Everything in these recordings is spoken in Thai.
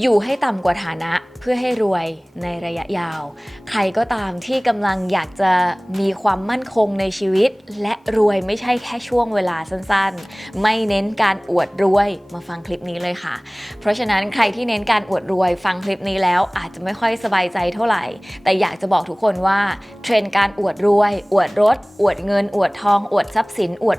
อยู่ให้ต่ำกว่าฐานะเพื่อให้รวยในระยะยาว ใครก็ตามที่กำลังอยากจะมีความมั่นคงในชีวิต และรวยไม่ใช่แค่ช่วงเวลาสั้นๆ ไม่เน้นการอวดรวยมาฟังคลิปนี้เลยค่ะ เพราะฉะนั้นใครที่เน้นการอวดรวยฟังคลิปนี้แล้วอาจจะไม่ค่อยสบายใจเท่าไหร่ แต่อยากจะบอกทุกคนว่าเทรนด์การอวดรวย อวดรถ อวดเงิน อวดทอง อวดทรัพย์สิน อวด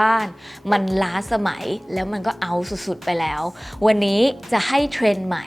บ้าน มันล้าสมัยแล้วมันก็เอาสุดๆไปแล้ว วันนี้จะให้เทรนด์ใหม่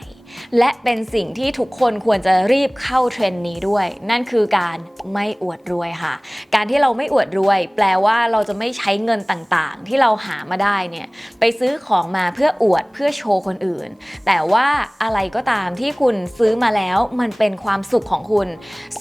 และเป็นสิ่งที่ทุกคนควรจะรีบเข้าเทรนด์นี้ด้วย นั่นคือการไม่อวดรวยค่ะ การที่เราไม่อวดรวย แปลว่าเราจะไม่ใช้เงินต่างๆ ที่เราหามาได้เนี่ยไปซื้อของมาเพื่ออวดเพื่อโชว์คนอื่น แต่ว่าอะไรก็ตามที่คุณซื้อมาแล้วมันเป็นความสุขของคุณ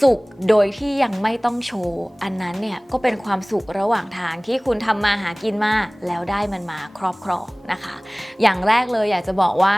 สุขโดยที่ยังไม่ต้องโชว์ อันนั้นเนี่ยก็เป็นความสุขระหว่างทางที่คุณทำมาหากินมาแล้วได้มันมาครอบครองนะคะ อย่างแรกเลยอยากจะบอกว่า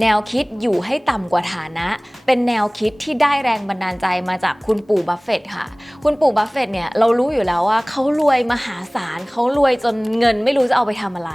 แนวคิดอยู่ให้ให้ต่ำกว่าฐานะ เป็นแนวคิดที่ได้แรงบันดาลใจมาจากคุณปู่บัฟเฟต์ค่ะ คุณปู่บัฟเฟตต์เนี่ยเรารู้อยู่แล้วว่าเขารวยมหาศาลเขารวยจนเงินไม่รู้จะเอาไปทำอะไร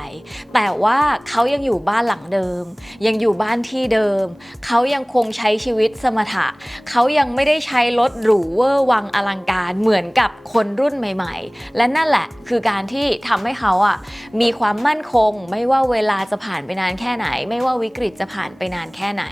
แต่ว่าเขายังอยู่บ้านหลังเดิม ยังอยู่บ้านที่เดิม เขายังคงใช้ชีวิตสมถะ เขายังไม่ได้ใช้รถหรูเวอร์วังอลังการเหมือนกับคนรุ่นใหม่ ๆ และนั่นแหละคือการที่ทำให้เขาอะมีความมั่นคง ไม่ว่าเวลาจะผ่านไปนานแค่ไหน ไม่ว่าวิกฤตจะผ่านไปนานแค่ไหน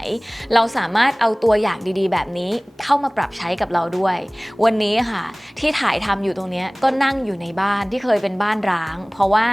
เราสามารถเอาตัวอย่างดีๆ แบบนี้เข้ามาปรับใช้กับเราด้วย วันนี้ค่ะ ที่ถ่ายทำอยู่ตรงนี้ก็นั่งอยู่ในบ้านที่เคยเป็นบ้านร้าง เพราะว่า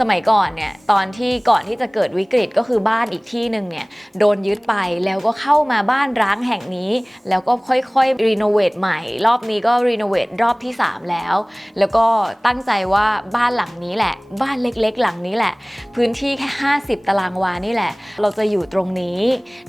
สมัยก่อนเนี่ยตอนที่ก่อนที่จะเกิดวิกฤตก็คือบ้านอีกที่หนึ่งเนี่ยโดนยึดไปแล้วก็เข้ามาบ้านร้างแห่งนี้ แล้วก็ค่อยๆรีโนเวทใหม่ รอบนี้ก็รีโนเวทรอบที่ 3 แล้ว แล้วก็ตั้งใจว่าบ้านหลังนี้แหละ บ้านเล็กๆ หลังนี้แหละ พื้นที่แค่ 50 ตารางวานี่แหละ เราจะอยู่ตรงนี้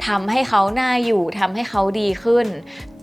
ทำใให้เขาน่าอยู่ทำให้เขาดีขึ้น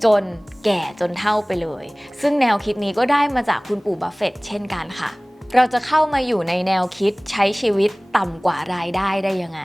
จนแก่จนเท่าไปเลย ซึ่งแนวคิดนี้ก็ได้มาจากคุณปู่บัฟเฟตต์เช่นกันค่ะเราจะเข้ามาอยู่ในแนวคิดใช้ชีวิตต่ำกว่ารายได้ได้ยังไง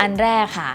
อันแรกค่ะ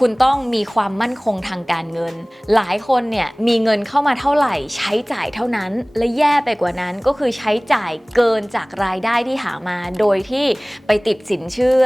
คุณต้องมีความมั่นคงทางการเงิน หลายคนเนี่ยมีเงินเข้ามาเท่าไหร่ ใช้จ่ายเท่านั้น และแย่ไปกว่านั้นก็คือใช้จ่ายเกินจากรายได้ที่หามา โดยที่ไปติดสินเชื่อ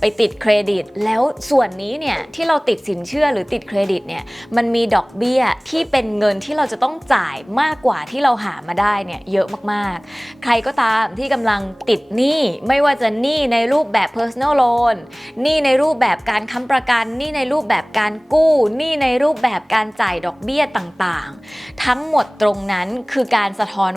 ไปติดเครดิต แล้วส่วนนี้เนี่ยที่เราติดสินเชื่อหรือติดเครดิตเนี่ยมันมีดอกเบี้ยที่เป็นเงินที่เราจะต้องจ่ายมากกว่าที่เราหามาได้เนี่ยเยอะมากๆ ใครก็ตามที่กำลังติดหนี้ไม่ว่าจะหนี้ในรูปแบบ personal loan หนี้ในรูปแบบการค้ำประกันหนี้ในรูปแบบการกู้หนี้ในรูปแบบการจ่ายดอกเบี้ยต่างๆ ทั้งหมดตรงนั้นคือการสะท้อน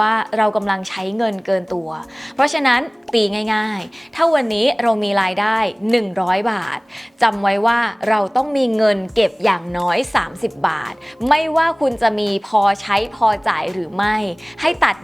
ว่าเรากำลังใช้เงินเกินตัว เพราะฉะนั้นตีง่าย ๆ ถ้าวันนี้เรามีรายได้ 100 บาทจำไว้ว่าเราต้องมีเงินเก็บอย่างน้อย 30 บาท ไม่ว่าคุณจะมีพอใช้พอจ่ายหรือไม่ ให้ตัด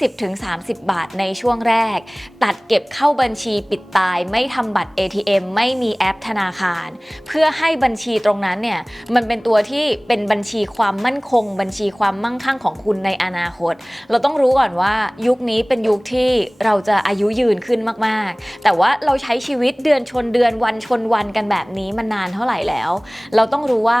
20-30 บาทในช่วงแรก ตัดเก็บเข้าบัญชีปิดตาย ไม่ทำบัตร ATM ไม่มีแอปธนาคาร เพื่อให้บัญชีตรงนั้นเนี่ยมันเป็นตัวที่เป็นบัญชีความมั่นคง บัญชีความมั่งคั่งของคุณในอนาคต เราต้องรู้ก่อนว่ายุคนี้เป็นยุคที่เราจะอายุยืนขึ้นมากๆ แต่ว่าเราใช้ชีวิตเดือนชนเดือนวันชนวันกันแบบนี้มันนานเท่าไหร่แล้ว เราต้องรู้ว่า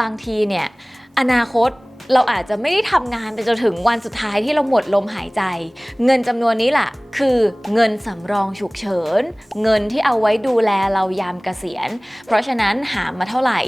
บางทีเนี่ยอนาคตเราอาจจะไม่ได้ทำงานไปจนถึงวันสุดท้ายที่เราหมดลมหายใจ เงินจำนวนนี้แหละคือเงินสำรองฉุกเฉิน เงินที่เอาไว้ดูแลเรายามเกษียณ เพราะฉะนั้นหามาเท่าไหร่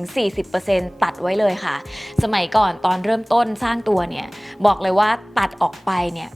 20-40%ตัดไว้เลยค่ะ สมัยก่อนตอนเริ่มต้นสร้างตัวเนี่ย บอกเลยว่าตัดออกไปเนี่ย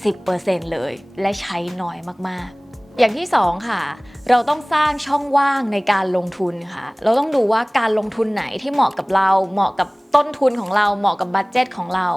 80%เลย และใช้น้อยมากๆอย่างที่2ค่ะ เราต้องสร้างช่องว่างในการลงทุนค่ะ เราต้องดูว่าการลงทุนไหนที่เหมาะกับเรา เหมาะกับ ต้นทุนของเราเหมาะกับบัตเจตของเรา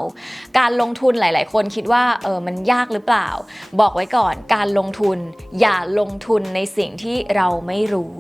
การลงทุนหลาย ๆ คนคิดว่าเออมันยากหรือเปล่า บอกไว้ก่อนการลงทุนอย่าลงทุนในสิ่งที่เราไม่รู้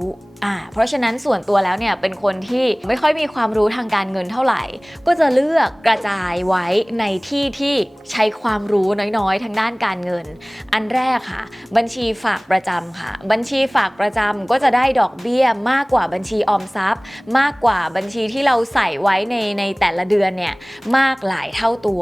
อ่าเพราะฉะนั้นส่วนตัวแล้วเนี่ยเป็นคนที่ไม่ค่อยมีความรู้ทางการเงินเท่าไหร่ ก็จะเลือกกระจายไว้ในที่ที่ใช้ความรู้น้อยๆ ทางด้านการเงิน อันแรกค่ะ บัญชีฝากประจำค่ะ บัญชีฝากประจำก็จะได้ดอกเบี้ยมากกว่าบัญชีออมทรัพย์ มากกว่าบัญชีที่เราใส่ไว้ในในแต่ละเดือนเนี่ยมากหลายเท่าตัว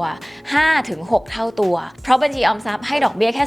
5-6 เท่าตัว เพราะบัญชีออมทรัพย์ให้ดอกเบี้ยแค่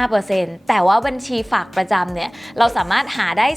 0.5%แต่ว่าบัญชีฝากประจำเนี่ยเราสามารถหาได้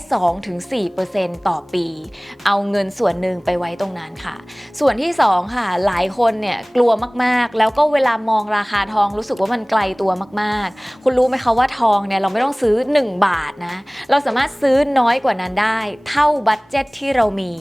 2-4%ต่อปี เอาเงินส่วนหนึ่งไปไว้ตรงนั้นค่ะ ส่วนที่ 2 ค่ะ หลายคนเนี่ยกลัวมากๆ แล้วก็เวลามองราคาทองรู้สึกว่ามันไกลตัวมากๆ คุณรู้ไหมคะว่าทองเนี่ยเราไม่ต้องซื้อ 1 บาทนะ เราสามารถซื้อน้อยกว่านั้นได้ เท่าบัตเจ็ตที่เรามี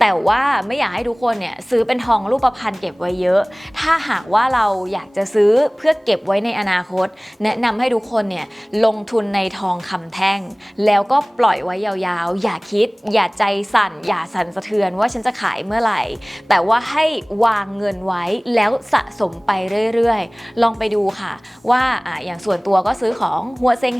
แต่ว่าไม่อยากให้ทุกคนเนี่ยซื้อื้อเป็นทองรูปพรรณเก็บไว้เยอะ ถ้าหากว่าเราอยากจะซื้อเพื่อเก็บไว้ในอนาคต แนะนำให้ทุกคนเนี่ยลงทุนในทองคำแท่ง แล้วก็ปล่อยไว้ยาวๆ อย่าคิด อย่าใจสั่น อย่าสั่นสะเทือนว่าฉันจะขายเมื่อไหร่ แต่ว่าให้วางเงินไว้แล้วสะสมไปเรื่อยๆ ลองไปดูค่ะ ว่าอะอย่างส่วนตัวก็ซื้อของหัวเซ็ง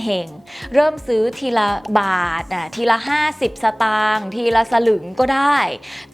เฮงเริ่มซื้อทีละบาทอะทีละ 50 สตางค์ทีละสลึงก็ได้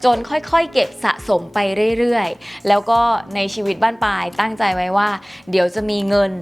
จนค่อยๆ เก็บสะ สมไปเรื่อยๆ แล้วก็ในชีวิตบ้านปลายตั้งใจไว้ว่า เดี๋ยวจะมีเงิน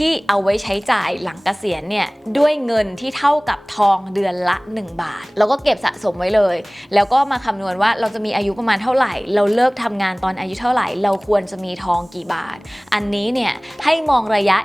ที่เอาไว้ใช้จ่ายหลังเกษียณเนี่ยด้วยเงินที่เท่ากับทองเดือนละ 1 บาท แล้วก็เก็บสะสมไว้เลย แล้วก็มาคำนวณว่าเราจะมีอายุประมาณเท่าไหร่ เราเลิกทำงานตอนอายุเท่าไหร่ เราควรจะมีทองกี่บาท อันนี้เนี่ยให้มองระยะ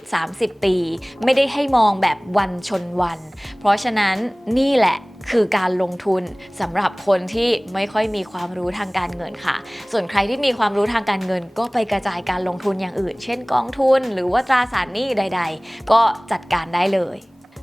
20-30 ปี ไม่ได้ให้มองแบบวันชนวัน เพราะฉะนั้นนี่แหละ คือการลงทุนสำหรับคนที่ไม่ค่อยมีความรู้ทางการเงินค่ะ ส่วนใครที่มีความรู้ทางการเงิน ก็ไปกระจายการลงทุนอย่างอื่น เช่นกองทุน หรือว่าตราสารหนี้ใด ๆ ก็จัดการได้เลย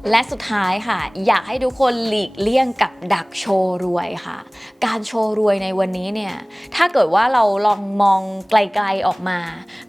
และสุดท้ายค่ะ อยากให้ทุกคนหลีกเลี่ยงกับดักโชว์รวยค่ะ การโชว์รวยในวันนี้เนี่ยถ้าเกิดว่าเราลองมองไกลๆออกมา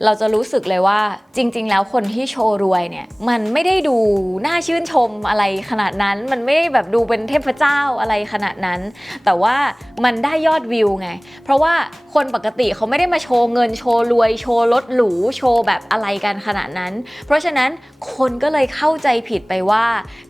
เราจะรู้สึกเลยว่าจริง ๆ แล้วคนที่โชว์รวยเนี่ยมันไม่ได้ดูน่าชื่นชมอะไรขนาดนั้น มันไม่ได้แบบดูเป็นเทพเจ้าอะไรขนาดนั้น แต่ว่ามันได้ยอดวิวไง เพราะว่าคนปกติเขาไม่ได้มาโชว์เงินโชว์รวยโชว์รถหรูโชว์แบบอะไรกันขนาดนั้น เพราะฉะนั้นคนก็เลยเข้าใจผิดไปว่า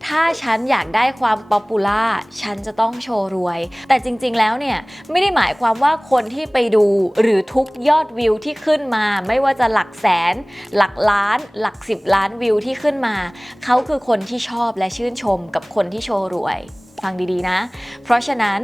ถ้าฉันอยากได้ความป๊อปปูล่าฉันจะต้องโชว์รวย แต่จริงๆแล้วเนี่ยไม่ได้หมายความว่าคนที่ไปดูหรือทุกยอดวิวที่ขึ้นมา ไม่ว่าจะหลักแสน หลักล้าน หลักสิบล้านวิวที่ขึ้นมา เขาคือคนที่ชอบและชื่นชมกับคนที่โชว์รวย ฟังดีๆนะ เพราะฉะนั้น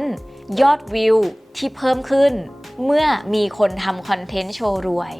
ยอดวิวที่เพิ่มขึ้นเมื่อมีคนทำคอนเทนต์โชว์รวย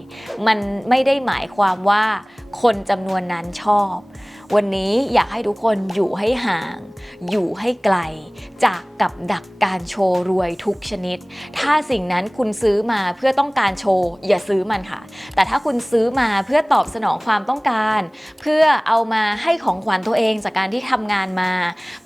มันไม่ได้หมายความว่าคนจำนวนนั้นชอบ วันนี้อยากให้ทุกคนอยู่ให้ห่าง อยู่ให้ไกล จากกับดักการโชว์รวยทุกชนิด ถ้าสิ่งนั้นคุณซื้อมาเพื่อต้องการโชว์อย่าซื้อมันค่ะ แต่ถ้าคุณซื้อมาเพื่อตอบสนองความต้องการ เพื่อเอามาให้ของขวัญตัวเองจากการที่ทำงานมา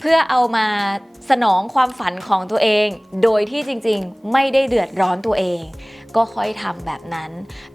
เพื่อเอามา สนองความฝันของตัวเอง โดยที่จริงๆ ไม่ได้เดือดร้อนตัวเอง ก็ค่อยทำแบบนั้น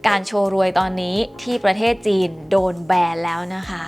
การโชว์รวยตอนนี้ที่ประเทศจีนโดนแบนแล้วนะคะ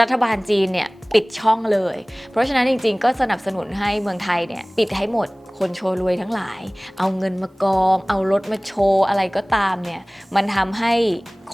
รัฐบาลจีนเนี่ยปิดช่องเลย เพราะฉะนั้นจริงๆ ก็สนับสนุนให้เมืองไทยเนี่ยปิดให้หมดคนโชว์รวยทั้งหลาย เอาเงินมากอง เอารถมาโชว์อะไรก็ตามเนี่ย มันทำให้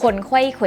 คนไขว้เขว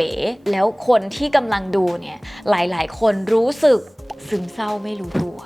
แล้วคนที่กำลังดูเนี่ย หลายๆ คนรู้สึกซึมเศร้าไม่รู้ตัว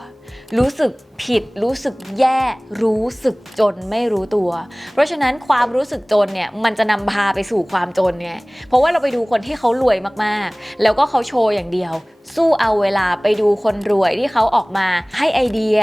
รู้สึกผิด รู้สึกแย่ รู้สึกจนไม่รู้ตัว เพราะฉะนั้นความรู้สึกจนเนี่ยมันจะนำพาไปสู่ความจนไงเพราะว่าเราไปดูคนที่เขารวยมากๆ แล้วก็เขาโชว์อย่างเดียว สู้เอาเวลาไปดูคนรวยที่เขาออกมาให้ไอเดีย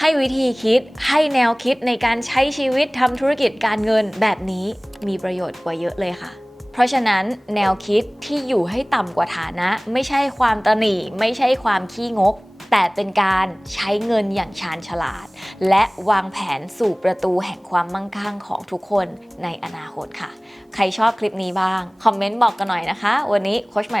ให้วิธีคิด ให้แนวคิดในการใช้ชีวิตทำธุรกิจการเงินแบบนี้มีประโยชน์กว่าเยอะเลยค่ะเพราะฉะนั้นแนวคิดที่อยู่ให้ต่ำกว่าฐานะ ไม่ใช่ความตระหนี่ไม่ใช่ความขี้งก แต่เป็นการใช้เงินอย่างชาญฉลาด และวางแผนสู่ประตูแห่งความมั่งคั่งของทุกคนในอนาคตค่ะ ใครชอบคลิปนี้บ้าง คอมเมนต์บอกกันหน่อยนะคะ วันนี้โคชใหม่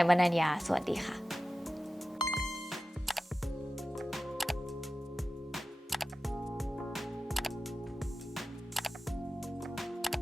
บรรณญาสวัสดีค่ะ